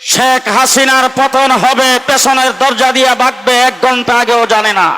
শেখ হাসিনার পতন হবে, পেছনের দরজা দিয়ে বাগবে এক ঘণ্টা আগেও জানে না।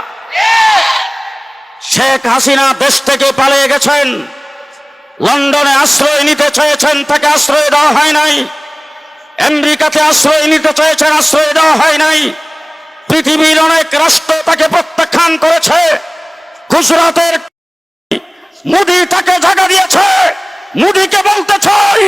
শেখ হাসিনা দেশ থেকে পালিয়ে গেছেন, লন্ডনে আশ্রয় নিতে চেয়েছেন, তাকে আশ্রয় দেওয়া হয় নাই। আমেরিকাতে আশ্রয় নিতে চেয়েছেন, আশ্রয় দেওয়া হয় নাই। পৃথিবীর অনেক রাষ্ট্র তাকে প্রত্যাখ্যান করেছে। গুজরাটের মোদি তাকে জায়গা দিয়েছে। মোদিকে বলতে চাই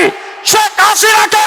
শেখ হাসিনাকে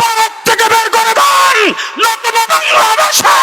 ভারত থেকে বের করে দেন নতুন বাংলাদেশে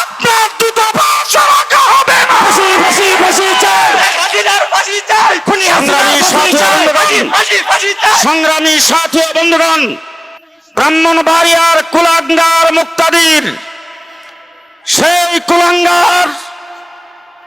আপনার দূতাবাস রাখা হবে না। ফাঁসি ফাঁসি ফাঁসি চাই। ফাঁসিদার ফাঁসি চাই খুনি সংগ্রামী সাথী বন্ধুগণ। সংগ্রামী সাথী বন্ধুগণ ব্রাহ্মণবাড়িয়ার কুলাঙ্গার মুক্তাদির সেই কুলাঙ্গার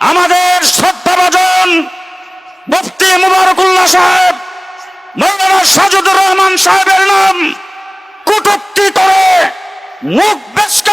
আমাদের শ্রদ্ধাভাজন মুফতি মুবারকুল্লাহ সাহেব মৌলানা সাজুদুর রহমান সাহেবের নাম কুটুক্তি করে মুখ